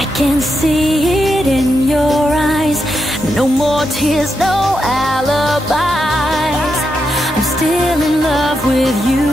I can see it in your eyes. No more tears, no alibis. I'm still in love with you.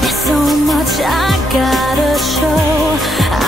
There's so much I gotta show.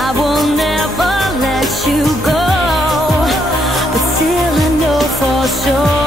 I will never let you go. But still, I know for sure.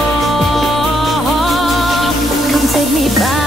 Come take me. This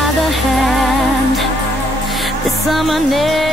summer never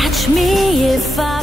Catch me if I